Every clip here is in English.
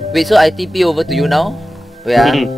Wait, so I TP over to you now? Wait ah. Mhm.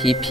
TP...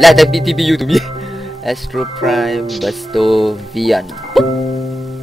Let TP, TP you to me. Astro Prime, Besto, Vian.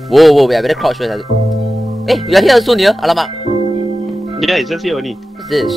Whoa, whoa, wait, I better crouch first. Hey, we are here so near. Alamak. Yeah, it's just here only. What's this?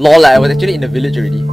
Lol, I was actually in the village already.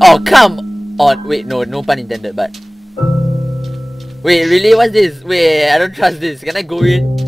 Oh, come on. Wait, no, no pun intended, but... Wait, really? What's this? Wait, I don't trust this. Can I go in?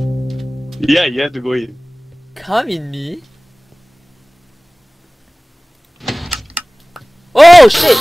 Yeah, you have to go in. Come in me. Oh shit!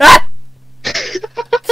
Ah!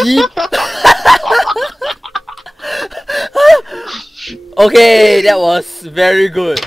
Deep. okay, that was very good.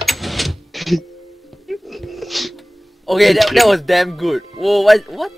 Okay, that, that was damn good. Whoa, what? What?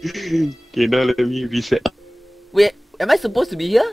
Okay, now let me reset. Wait, am I supposed to be here?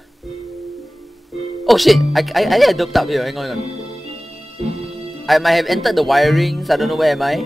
Oh shit! I I I think I doped up here. Hang on, hang on. I might have entered the wirings. I don't know where am I.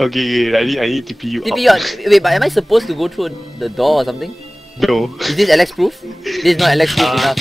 Okay, I need I need TP you TP out. on. Wait, but am I supposed to go through the door or something? No, Is this Alex proof? This is not Alex proof Ah. enough.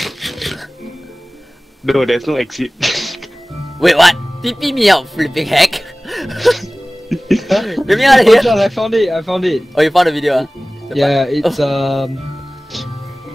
no, there's no exit. Wait, what? TP me out, flipping hack. Get me out of here. I found it. I found it. Oh, you found the video, ah? Yeah, it's um.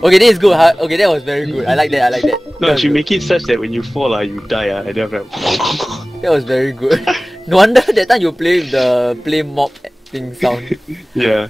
Okay, this is good. Huh? Okay, that was very good. I like that. I like that. No, that, you make it such that when you fall, uh, you die, uh, and then like, that was very good. no wonder that time you play the play mob thing sound. yeah.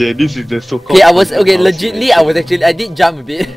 Yeah, this is the so-called. Okay, I was okay. Legitly, I was actually I did jump a bit.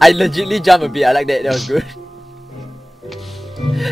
I legitly jump a bit. I like that. That was good.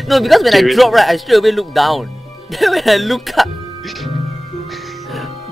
No, because when I Okay, wait. drop right, I straight away look down. Then when I look up,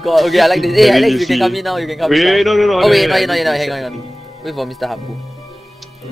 God, okay, I like this. Hey, Alex, you you can come in now. You can come Wait, in wait, now. no, no, no. Oh wait, no, no, no, I no, need hang to on, hang on. Wait for Mr. Hapu.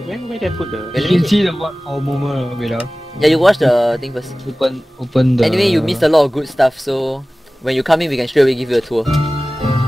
Where, where did I put the? Let You me can see the what for moment. Wait, uh, Yeah, you watch the thing first. open, open the. Anyway, you missed a lot of good stuff, so when you come in, we can straight away give you a tour.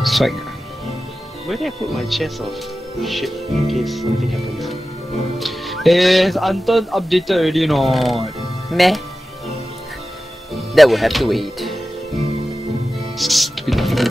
swag. Where did I put my chest of shit in case something happens? Is Anton updated already not? Meh. That will have to wait. Stupid fool.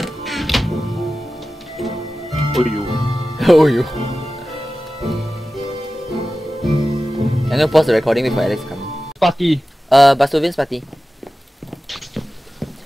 Oh, you. oh, you. I'm gonna pause the recording before Alex comes. come. in. Party. Uh, Basthovian's party.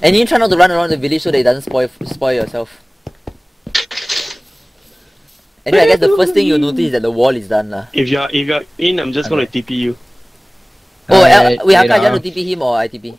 And you try not to run around the village so that it doesn't spoil spoil yourself. Anyway, I guess the first thing you'll notice is that the wall is done lah. If you're if you're in, I'm just gonna TP you. Oh, uh, Alright, wait, wait, Haka, you uh, want to TP him or I TP?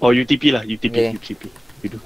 Or you TP lah. You TP. Okay. You TP. You do.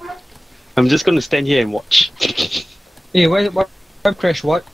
I'm just gonna stand here and watch. Hey, why, why, why crash what?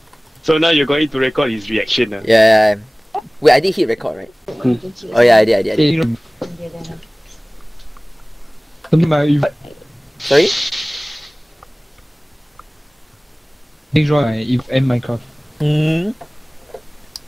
so now you're going to record his reaction. Uh. Yeah. Wait, I did hit record, right? Hmm. Oh yeah, I did, I did, I did. Hey, you know. Something my Sorry? things wrong. I if end Minecraft. Hmm.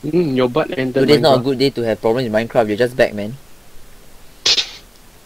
Mm, your butt entered Today's not a good day to have problems in Minecraft. You're just back, man.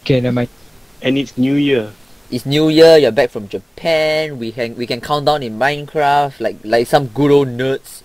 Okay, never mind. And it's New Year. It's New Year. You're back from Japan. We can we can count down in Minecraft like like some good old nerds.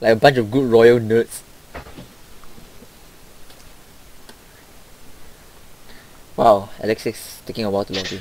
Like a bunch of good royal nerds. Wow, Alex is taking a while to log in.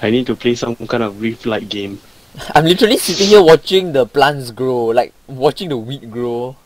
I need to play some kind of Rift-like game. I'm literally sitting here watching the plants grow, like watching the wheat grow,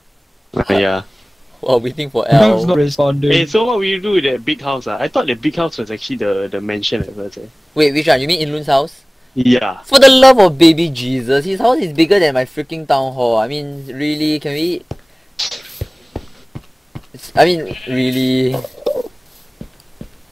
yeah. While waiting for Minecraft's not L. responding. Hey, so what will you do with that big house? Uh? I thought the big house was actually the, the mansion at first. Eh? Wait, which one? You mean Inlun's house? Yeah. For the love of baby Jesus, his house is bigger than my freaking town hall. I mean, really, can we? It's, I mean, really.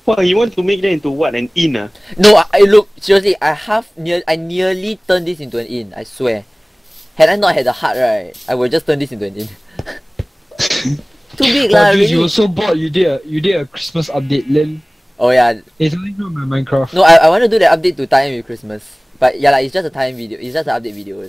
Well, you want to make that into what? An inn? Uh? No, I, I look seriously. I half near. I nearly turned this into an inn. I swear. Had I not had the heart, right, I would just turn this into an inn. Too big, lah. Oh, dude, you Really. were so bored. You did a you did a Christmas update. Then Oh yeah. it's something wrong with my Minecraft. No, I, I want to do the update to time in with Christmas. But yeah, like it's just a time video. It's just an update video.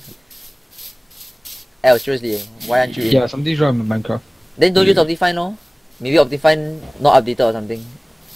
Oh, seriously, why aren't you in? Yeah, something's wrong with my Minecraft. Then don't use Optifine, no? Maybe Optifine not updated or something.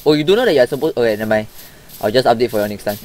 Oh, you don't know that you're supposed. Okay, oh, never mind. I'll just update for you next time.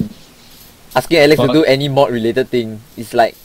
Asking Alex to do any mod related thing is like,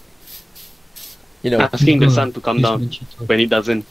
you know, Asking the sun to come down when it doesn't.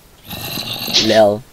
Lel.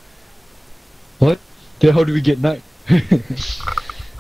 Then how do we get night?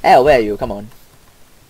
Eh, where are you? Come on.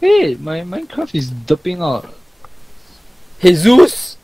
Hey, my Minecraft is dipping out. Jesus!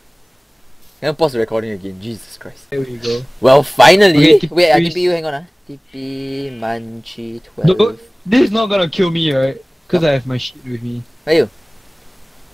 Can I pause the recording again? Jesus Christ. There we go. Well, finally. Okay, Wait, uh, TP. TPU, hang on. Uh. TP Munchi No, 12. this is not gonna kill me, right? Cause I have my shit with me. Where you?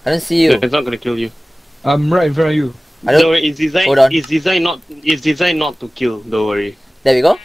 I don't see you. It's not gonna kill you. I'm right in front of you. I don't- Don't worry, it's designed. Hold on. It's designed not. It's designed not to kill. Don't worry. There we go.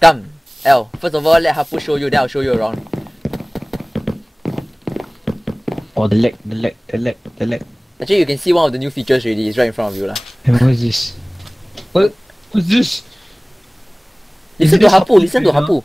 Come. L. First of all, let Hapu show you, then I'll show you around. Oh, the leg, the leg, the leg, the leg. Actually, you can see one of the new features already. It's right in front of you. lah. And what is this? What? What's this? Listen Is to this Hapu, Hapu listen to right? Hapu.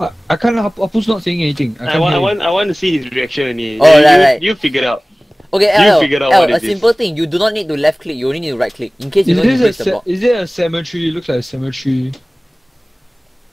I, I can't. Hap- Apu's not saying anything. I, I, can't want. I want. I want to see his reaction. Only. Oh, you, right, you, right. You figure it out. Okay, You L, figured out L, what a it is. simple thing. You do not need to left click. You only need to right click. In case you Is don't need to this place a the ce- block. is there a cemetery? It looks like a cemetery.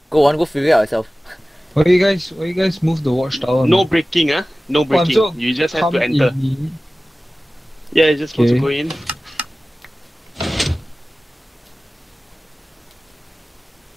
Go on, go figure it out yourself. Why you guys? Why you guys move the watchtower? No man? breaking, ah. No Oh, breaking. so you just have to enter. in. Yeah, you're just supposed Okay. to go in.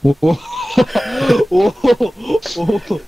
Oh, oh, oh, oh,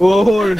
oh.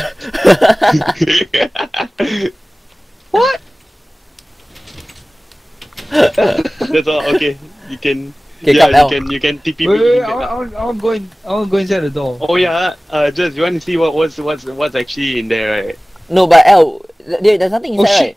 What? That's all. Okay, you can. Okay, yeah, come, L. you can. You can TP. Wait, wait, me wait, I, there. want, I, want, I want go in. I want go inside the door. Oh yeah, uh, just you want to see what what's what's what's actually in there, right? No, but L, there, there's nothing Oh, inside, shit. right?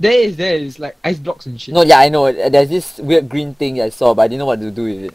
There is, there is like ice blocks and shit. No, yeah, I know. There's this weird green thing I saw, but I didn't know what to do with it.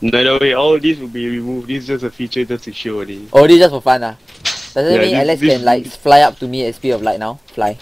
No, no way. All these will be removed. This is just a feature just to show it. Oh, this is just for fun, ah. Does that Yeah, mean this- Alex this- can like fly up to me at speed of light now? Fly.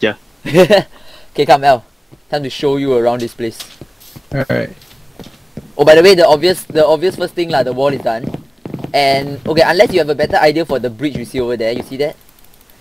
Yeah. okay, come L. Time to show you around this place. Alright. Oh, by the way, the obvious, the obvious first thing like the wall is done. And okay, unless you have a better idea for the bridge you see over there, you see that?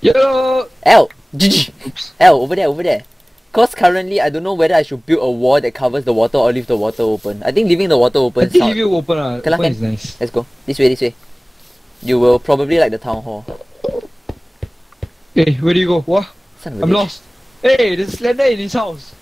Yo! L, Oops. L over there, over there. Cause currently I don't know whether I should build a wall that covers the water or leave the water open. I think leaving the water open I think sound. if you open, uh, open is nice. Let's go. This way, this way. You will probably like the town hall. Hey, where do you go? What? Son of a I'm lost. Hey, there's a slender in his house.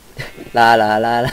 La la la la.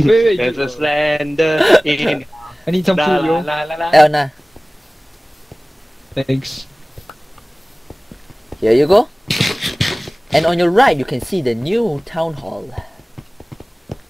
Wait, wait. There's you- a slender in. I need some la, food, yo. la, la, la. L nah. Thanks. Here you go. And on your right, you can see the new town hall.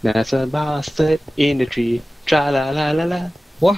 There's a bastard in the tree. Tra la la la la. What?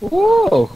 Whoa!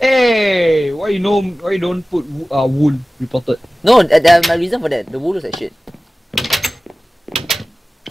Hey, why you know? Why you don't put uh, wool reported? No, th- th- my reason for that. The wool looks like shit.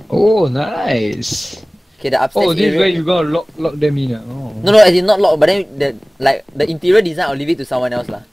Oh, nice. Okay, the upstairs Oh, this is area. where you gonna lock lock them in. ah. Oh. No, no, as in not locked, but then the like the interior design, I'll leave it to someone else lah.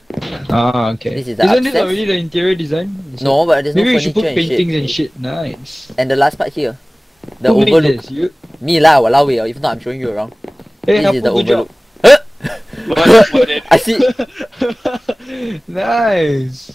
Ah, okay. This is the Isn't this upstairs. already the interior design? Is No, but there's Maybe no we should put furniture and paintings shit. and shit. Nice. And the last part here, the Who overlook. this? You? Me lah, walao wei. If not, I'm showing you around. Hey, this is the overlook. Did- I see. nice.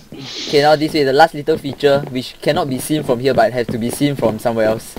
Okay, now this way, the last little feature, which cannot be seen from here, but it has to be seen from somewhere else.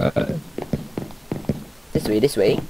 Uh, This way, this way.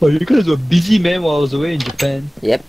oh, you guys were busy, man, while I was away in Japan. Yep.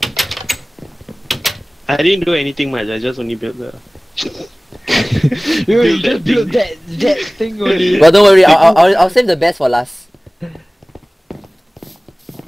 I didn't do anything much. I just only built the. you, you just built that that thing only. But don't worry, I'll, I'll, I'll, I'll save the best for last.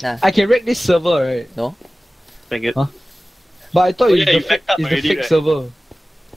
Nah. I can wreck this server, right? Like it. Huh? But I thought Oh, it's, yeah, the, you backed up it's the fake right? server.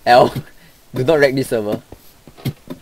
L, do not wreck this server.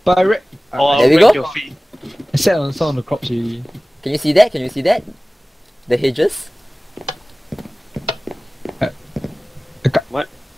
But I wreck. Oh, I'll There we go. Your feet. I sat on some of the crops already. Can you see that? Can you see that? The hedges?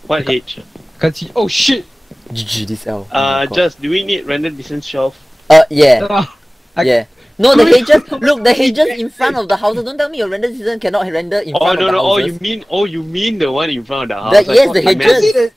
What H? I can't see. Oh shit! GG, this L. Oh Uh, God. just do we need render distance shelf? Uh, yeah, Ah, I- yeah. No, the hedges, look, the hedges in front of the houses. Don't tell me your render season cannot render in Oh front no of the no! Oh, you mean oh you mean the one in front of the house? The- yes, the you meant- hedges.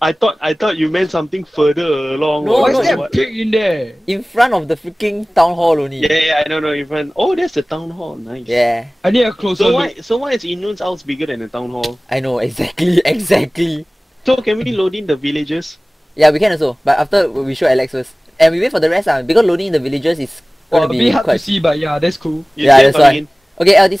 I thought I thought you meant something further along. No, or why no, is that what? pig in there? In front of the freaking town hall only. Yeah, yeah, I don't know. In front. Oh, that's the town hall. Nice. Yeah, I need a closer So look. why so why is Inun's house bigger than the town hall? I know exactly, exactly. So can we load in the villages? Yeah, we can also, but after we show Alex first, and we wait for the rest. Ah, because loading in the villagers is Well, gonna a be bit hard to see, but yeah, that's cool. Is Yeah, that's coming why. Okay, uh, this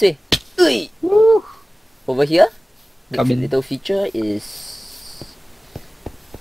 way. Ui. Over here. Next Come in. little feature is.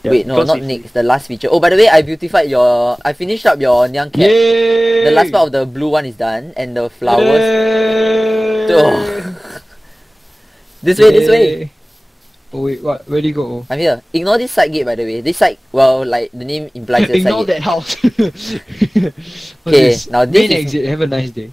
Yeah, Wait, no, not next. The last feature. Oh, by the way, I beautified your. I finished up your Nyan cat. Yay! The last part of the blue one is done, and the flowers. Yay! Oh. This way, this way. Yay. Oh wait, what? Where did he go? I'm here. Ignore this side gate by the way. This side, well, like the name implies it's a Ignore side gate. that house. Okay, this? now this Main is- exit. Have a nice day.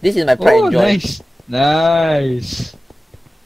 This is my pride oh, and joy. nice, nice,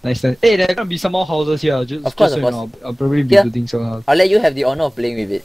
nice, nice. Hey, there are gonna be some more houses here. Just, Of course, just of so you know, I'll, I'll probably be Yeah. building some house. I'll let you have the honor of playing with it.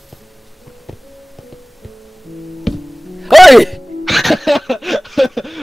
Oi!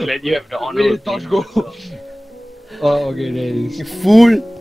Let you have the honor. Where of did Tosh being- go? oh, okay, there it is. You fool!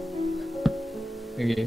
Okay.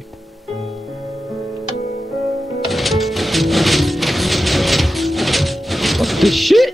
What the shit?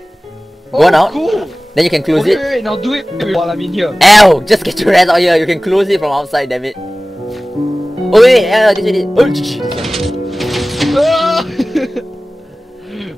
Go on oh, out. Cool. Then you can close okay, it. wait, wait, now do it while I'm in here. Ow! Just get your ass out here. You can close it from outside, damn it. Oh wait, uh, this way. Oh, one.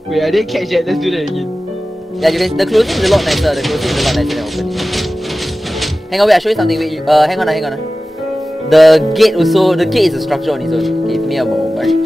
Wait, I didn't catch that. Let's do that again. Yeah, you can, the closing is a lot nicer. The closing is a lot nicer than opening. Hang on, wait. I show you something. Wait, you, uh, hang on, uh, hang on. uh. The gate also. The gate is a structure on its own. Give me a moment.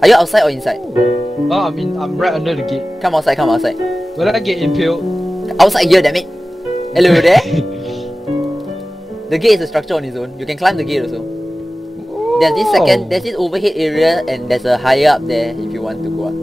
Are you outside or inside? Oh, I mean, I'm right under the gate. Come outside. Come outside. Will I get impaled? Outside here, damn it. Hello there. the gate is a structure on its own. You can climb the gate also. There's this second. There's this overhead area, and there's a higher up there if you want to go up.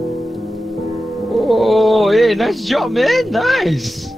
Oh, hey, nice job, man. Nice.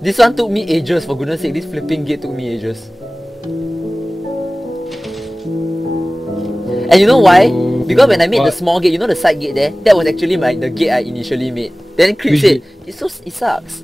This one took me ages. For goodness sake, this flipping gate took me ages. And you know why? Because when I made the small gate, you know the side gate there, that was actually my the gate I initially made. Then Creep Which said, "It's so it sucks."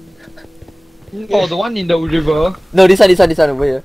Oh, the one in the river. No, this one, this one, this one over here.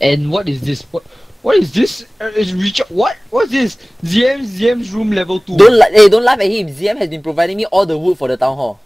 And what is this? What? What is this? Uh, is Richard? What? What's this? ZM ZM's room level two. Don't la- hey, don't laugh at him. ZM has been providing me all the wood for the town hall.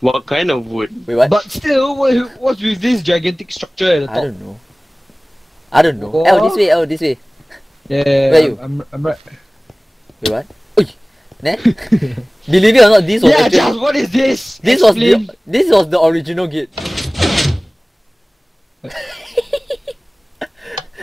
What kind of wood? Wait, what? But still, what, what's with this gigantic structure at the I top? don't know. I don't know. What? Oh, this way. Oh, this way. Yeah, Where I'm, you? I'm, I'm right. Wait, what? Oi, ne? Believe it or not, this was Yeah, actually, just what is this? this was the this was the original gate.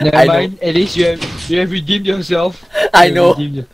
Never I know. mind. At least you have you have redeemed yourself. I You know. redeemed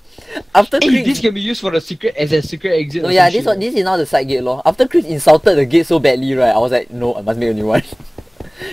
After Hey, Chris, this can be used for the secret as a secret exit. no, yeah, this one, this is now the side gate law. After Chris insulted the gate so badly, right? I was like, no, I must make a new one.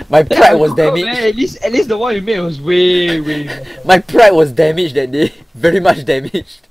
My pride was cool, man. damaged. At least at least the one you made was way way. My pride was damaged that day. Very much damaged.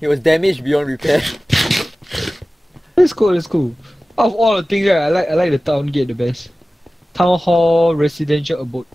It was damaged beyond repair. That's cool. That's cool. Out of all the things, right, I like I like the town gate the best. Town hall residential abode.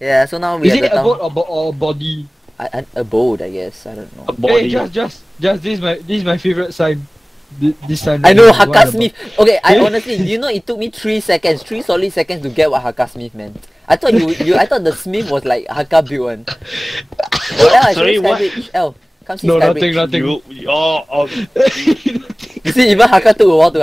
Yeah, so now we Is it the abode town. or, bo- or body? I, I, abode, I guess. I don't know. A body. Hey, just just just this is my this is my favorite sign. This, this sign. I know right here, the Hakka Smith. Okay, I honestly, you know it took me three seconds, three solid seconds to get what Hakka Smith meant. I thought you, you, I thought the Smith was like Hakka built one. Oh, L, I show Sorry, what? Skybridge. L, come see No, Skybridge. nothing, nothing. You, oh, oh. You see, even Hakka took a while to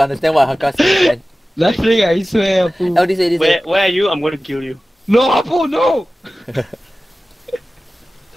understand what Hakka Smith meant. Nothing, I swear, Apu. L, this way, this where, where are you? I'm gonna kill you. No, Apu, no!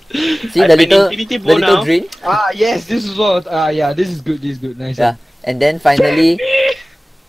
See the little, the little now. drain? Ah, yes, this is what. Ah, yeah, this is good, this is good. Nice. Yeah. And then finally,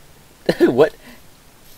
what?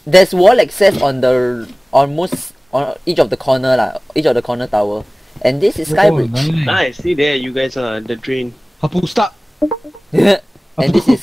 There's wall access on the almost on each of the corner lah, each of the corner tower, and this is Skybridge. Oh, nice. Nice. See there, you guys are the drain. Apu, stop. and this is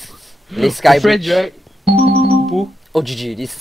this We're friends, Skybridge. right? Apu. Oh GG, this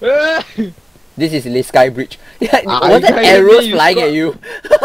Hey. Kicks. This is Le Sky Bridge. Yeah, Ah, was that arrows flying at you?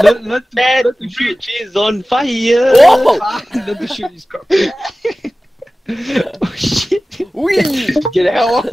learn, learn to, That learn to shoot. bridge is on fire. Whoa! Ah, learn to shoot this crap. oh shit. Whee! Get the out.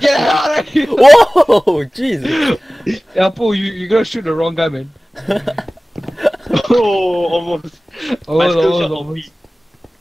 Get out of here. Whoa! Jesus! Yeah, Apu, you, you gonna shoot the wrong guy, man. Oh, almost. Oh, My skill oh, shot oh, me.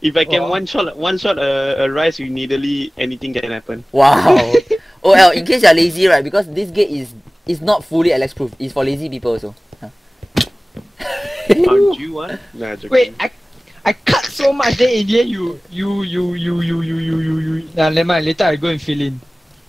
If I can Wow. one shot, one shot a, a rise immediately, anything can happen. Wow. Oh, L, in case you're lazy, right? Because this gate is is not fully Alex proof. It's for lazy people also. Huh. Aren't you one? Nah. Wait, I I cut so much then in the end you you you you you you you you you nah never mind later I go and fill in.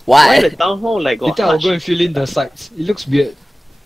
Why Why? the town hall like got Later I'll go and fill in the sides. It looks weird.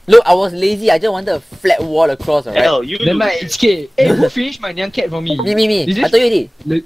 Look, I was lazy. I just wanted a flat wall across, alright? Hell, you Never do. mind, it's okay. Hey, who finished my Nyan cat for me? Me, me, me. I told you already.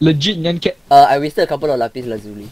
legit Nyan cat? Uh, I wasted a couple of lapis lazuli.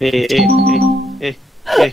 Hey, hey, hey, hey, hey,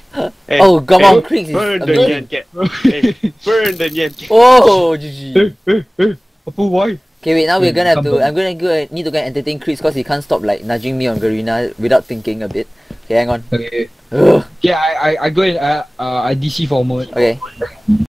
hey. Oh, come hey. on, Creeks is Burn the amazing. Nyan eh, burn the Nyan cat. Oh, GG. hey, eh, eh, hey, hey. Apu, why? Okay, wait. Now we're gonna have to. back. I'm gonna go need to go and entertain Chris because he can't stop like nudging me on Garena without thinking a bit. Okay, hang on. Okay. Ugh. Yeah, I I, I go in. Uh, uh, I DC for mode. Okay.